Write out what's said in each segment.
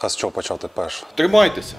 А з чого почати перше? Тримайтеся.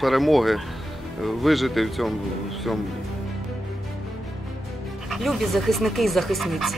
перемоги, вижити в цьому всьому. Любі захисники і захисниці.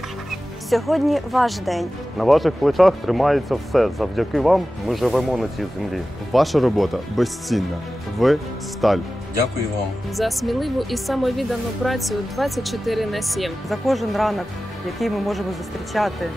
Сьогодні ваш день. На ваших плечах тримається все. Завдяки вам ми живемо на цій землі. Ваша робота безцінна. Ви сталь. Дякую вам. за сміливу і самовіддану працю 24 на 7. за кожен ранок, який ми можемо зустрічати.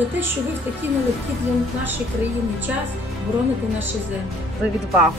За те, що ви в такий нелегкий для нашої країни час бороните наші землі. За відвагу,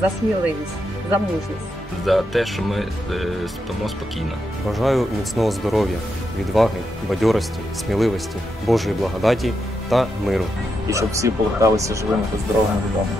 за сміливість, за мужність. за те, що ми е, спимо спокійно. Бажаю міцного здоров'я, відваги, бадьорості, сміливості, Божої благодаті та миру. І щоб всі поверталися живими та здоровими додому.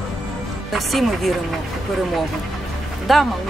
Та всі ми віримо у перемогу. Да, малий.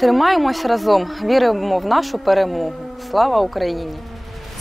Тримаємось разом, віримо в нашу перемогу. Слава Україні!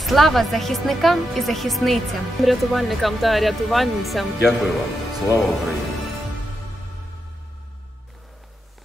Слава захисникам і захисницям! Рятувальникам та рятувальницям Дякую вам. Слава Україні.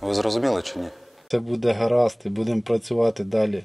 Ви зрозуміли чи ні? Це буде гаразд і будемо працювати далі,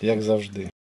як завжди.